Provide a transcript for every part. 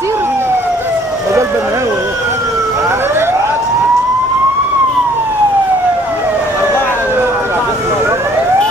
عصير ده البناوي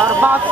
أربعة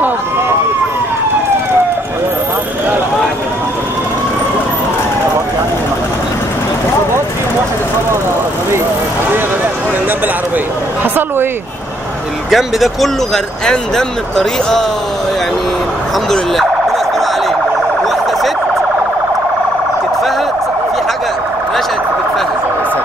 العربيه حصل إيه؟ الجنب ده كله غرقان دم بطريقة يعني الحمد لله ربنا يستر عليه واحدة ست كتفها في حاجة نشأت في كتفها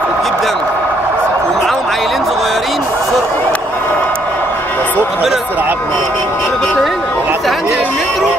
بتجيب دم ومعاهم عيلين صغيرين سرقوا رعبنا أنا كنت هنا لسه هنزل المترو.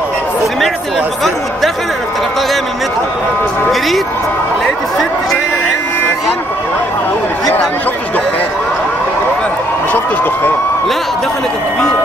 سمعت الانفجار والدخن أنا افتكرتها جاية من المترو. جريت لقيت الست شايله العيال أنا ما شفتش دخان. ما شفتش دخان. لا دخنه كانت كبيره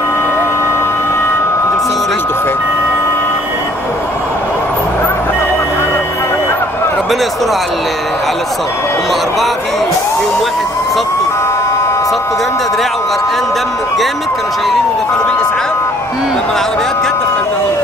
انت مصورين. دخان. ربنا يسترها على على الصاب هم أربعة في فيهم واحد صبته صبته جامدة دراعه غرقان دم جامد كانوا شايلينه ودخلوا بيه الإسعاف. لما العربيات جت دخلناهم.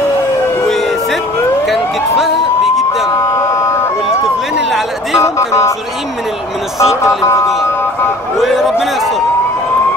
وست كان كتفها بيجيب دم. والطفلين اللي على إيديهم كانوا مسرقين من ال- من الصوت الانفجار وربنا يسترها.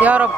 يا رب.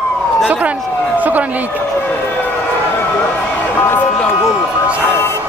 شكرا. شكرا ليك. الناس كلها جوه في الإسعاف.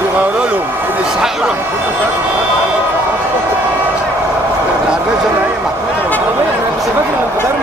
بيغيروا لهم الإسعاف. يروح العربيه زي ما هي أنا كنت فاكر الانفجار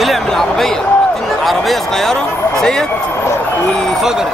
طلع من العربية. حاطين عربية صغيرة سيت وانفجرت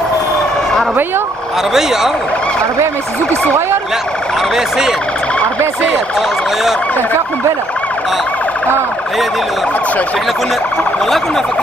عربية؟ عربية آه. عربية من سوزوكي الصغير؟ لا عربية سيت عربية سيت آه صغيره كان فيها قنبلة. آه. آه. هي دي اللي هيشوف. إحنا كنا والله كنا فاكرين